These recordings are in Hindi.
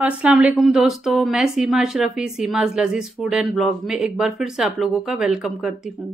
अस्सलाम वालेकुम दोस्तों, मैं सीमा अशरफी, सीमाज लजीज फ़ूड एंड ब्लॉग में एक बार फिर से आप लोगों का वेलकम करती हूँ।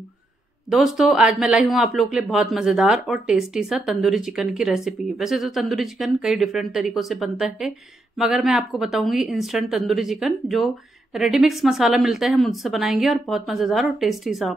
दोस्तों, आज मैं लाई हूँ आप लोगों के लिए बहुत मज़ेदार और टेस्टी सा तंदूरी चिकन की रेसिपी। वैसे तो तंदूरी चिकन कई डिफरेंट तरीकों से बनता है, मगर मैं आपको बताऊँगी इंस्टेंट तंदूरी चिकन, जो रेडीमिक्स मसाला मिलता है मुझसे बनाएँगे और बहुत मज़ेदार और टेस्टी सा।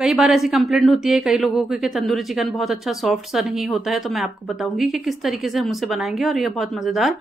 कई बार ऐसी कंप्लेंट होती है कई लोगों की कि तंदूरी चिकन बहुत अच्छा सॉफ्ट सा नहीं होता है तो मैं आपको बताऊँगी कि किस तरीके से हम उसे बनाएँगे और यह बहुत मज़ेदार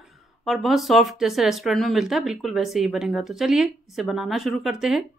और बहुत सॉफ्ट जैसे रेस्टोरेंट में मिलता है, बिल्कुल वैसे ही बनेगा। तो चलिए, इसे बनाना शुरू करते हैं।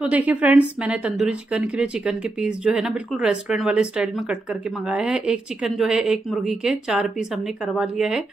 तो देखिए फ्रेंड्स मैंने तंदूरी चिकन के लिए चिकन के पीस जो है ना, बिल्कुल रेस्टोरेंट वाले स्टाइल में कट करके मंगाया है। एक चिकन जो है, एक मुर्गी के चार पीस हमने करवा लिया है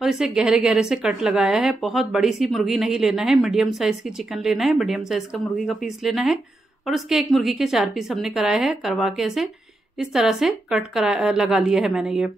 और इसे गहरे गहरे से कट लगाया है। बहुत बड़ी सी मुर्गी नहीं लेना है मीडियम साइज़ की चिकन लेना है मीडियम साइज़ का मुर्गी का पीस लेना है और उसके एक मुर्गी के चार पीस हमने कराया है। करवा के ऐसे इस तरह से कट करा, लगा लिया है मैंने ये।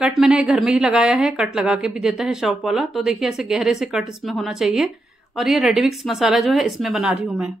कट मैंने घर में ही लगाया है, कट लगा के भी देता है शॉप वाला। तो देखिए, ऐसे गहरे से कट इसमें होना चाहिए। और ये रेडीमिक्स मसाला जो है, इसमें बना रही हूँ मैं।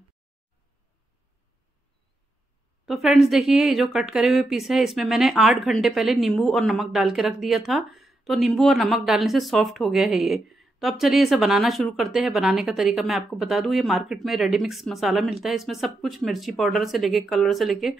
तो फ्रेंड्स देखिए जो कट करे हुए पीस है, इसमें मैंने आठ घंटे पहले नींबू और नमक डाल के रख दिया था। तो नींबू और नमक डालने से सॉफ्ट हो गया है ये। तो अब चलिए, इसे बनाना शुरू करते हैं। बनाने का तरीका मैं आपको बता दूँ, ये मार्केट में रेडीमिक्स मसाला मिलता है। इसमें सब कुछ मिर्ची पाउडर से लेके कलर से लेके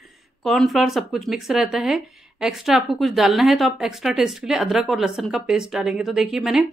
कॉर्नफ्लोर सब कुछ मिक्स रहता है। एक्स्ट्रा आपको कुछ डालना है तो आप एक्स्ट्रा टेस्ट के लिए अदरक और लहसन का पेस्ट डालेंगे। तो देखिए, मैंने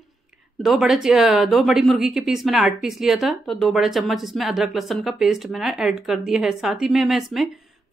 दो बड़े दो बड़ी मुर्गी के पीस मैंने आठ पीस लिया था तो दो बड़े चम्मच इसमें अदरक लहसन का पेस्ट मैंने ऐड कर दिया है। साथ ही में मैं इसमें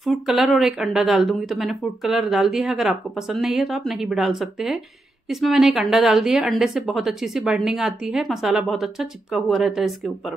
फ़ूड कलर और एक अंडा डाल दूँगी। तो मैंने फ़ूड कलर डाल दिया है, अगर आपको पसंद नहीं है तो आप नहीं भी डाल सकते हैं। इसमें मैंने एक अंडा डाल दिया अंडे से बहुत अच्छी सी बाइंडिंग आती है, मसाला बहुत अच्छा चिपका हुआ रहता है इसके ऊपर।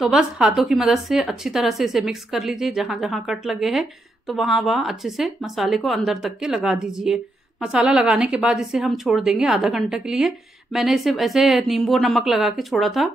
तो बस हाथों की मदद से अच्छी तरह से इसे मिक्स कर लीजिए जहाँ जहाँ कट लगे हैं। तो वहाँ वहाँ अच्छे से मसाले को अंदर तक के लगा दीजिए। मसाला लगाने के बाद इसे हम छोड़ देंगे आधा घंटा के लिए। मैंने इसे ऐसे नींबू और नमक लगा के छोड़ा था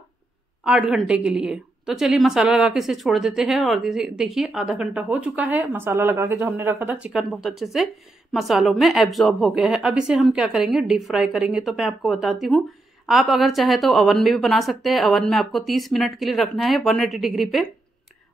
आठ घंटे के लिए। तो चलिए मसाला लगा के इसे छोड़ देते हैं और देखिए आधा घंटा हो चुका है। मसाला लगा के जो हमने रखा था चिकन बहुत अच्छे से मसालों में एब्जॉर्ब हो गया है। अब इसे हम क्या करेंगे? डीप फ्राई करेंगे। तो मैं आपको बताती हूँ, आप अगर चाहे तो ओवन में भी बना सकते हैं। अवन में आपको तीस मिनट के लिए रखना है वन डिग्री पे।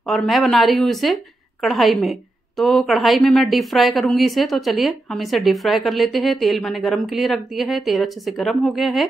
और मैं बना रही हूँ इसे कढ़ाई में। तो कढ़ाई में मैं डीप फ्राई करूँगी इसे तो चलिए हम इसे डीप फ्राई कर लेते हैं। तेल मैंने गरम के लिए रख दिया है, तेल अच्छे से गर्म हो गया है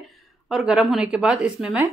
और गर्म होने के बाद इसमें मैं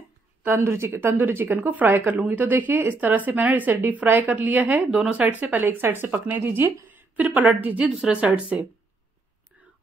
तंदूरी चिकन तंदूरी चिकन को फ्राई कर लूँगी। तो देखिए, इस तरह से मैंने इसे डीप फ्राई कर लिया है। दोनों साइड से, पहले एक साइड से पकने दीजिए, फिर पलट दीजिए दूसरे साइड से।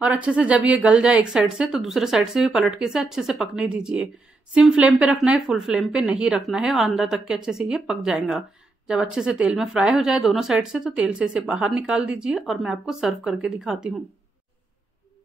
और अच्छे से जब ये गल जाए एक साइड से तो दूसरे साइड से भी पलट के इसे अच्छे से पकने दीजिए। सिम फ्लेम पे रखना है, फुल फ्लेम पे नहीं रखना है और अंदर तक के अच्छे से ये पक जाएगा। जब अच्छे से तेल में फ्राई हो जाए दोनों साइड से तो तेल से इसे बाहर निकाल दीजिए और मैं आपको सर्व करके दिखाती हूँ।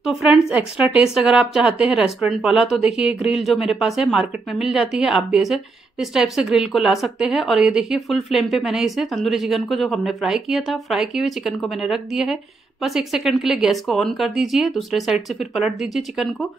तो फ्रेंड्स एक्स्ट्रा टेस्ट अगर आप चाहते हैं रेस्टोरेंट वाला तो देखिए ग्रिल जो मेरे पास है मार्केट में मिल जाती है, आप भी ऐसे इस टाइप से ग्रिल को ला सकते हैं। और ये देखिए फुल फ्लेम पे मैंने इसे तंदूरी चिकन को जो हमने फ्राई किया था फ्राई किए हुए चिकन को मैंने रख दिया है। बस एक सेकंड के लिए गैस को ऑन कर दीजिए, दूसरे साइड से फिर पलट दीजिए चिकन को।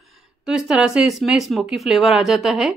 तो इस तरह से इसमें स्मोकी फ्लेवर आ जाता है।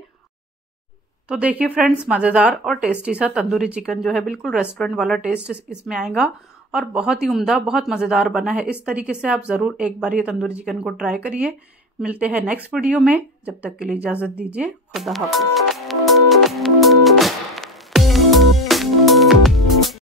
तो देखिए फ्रेंड्स, मज़ेदार और टेस्टी सा तंदूरी चिकन जो है बिल्कुल रेस्टोरेंट वाला टेस्ट इसमें आएगा और बहुत ही उम्दा, बहुत मज़ेदार बना है। इस तरीके से आप ज़रूर एक बार ये तंदूरी चिकन को ट्राई करिए। मिलते हैं नेक्स्ट वीडियो में। जब तक के लिए इजाज़त दीजिए। खुदा हाफिज़।